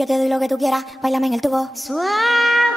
Yo te doy lo que tú quieras, bailame en el tubo. Suave.